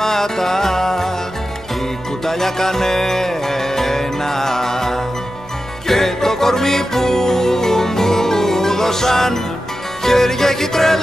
χρήματα η κουταλιά κανένα. Και το κορμί που μου δώσαν χέρια έχει τρελαμένα.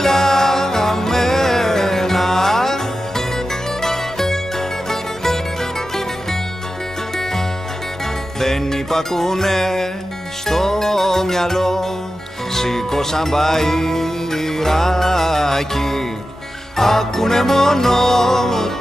Δεν υπακούνε στο μυαλό σήκωσαν μπαϊράκι Άκουνε μόνο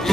τη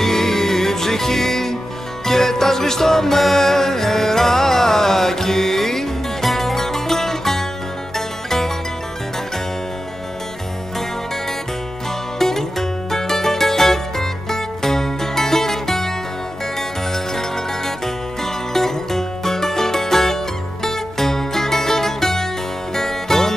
ψυχή και τα σβηστό μεράκι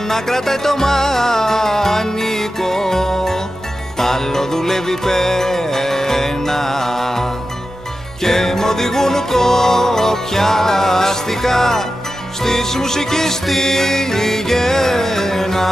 να κρατάει το άλλο δουλεύει πένα και μ' οδηγούν κοπιαστικά στις μουσικής στη γένα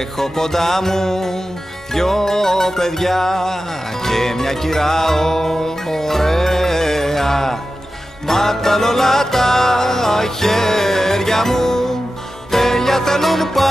Έχω κοντά μου δυο παιδιά και μια κυρά ωραία. Μα τα λολά τα χέρια μου τέλεια θέλουν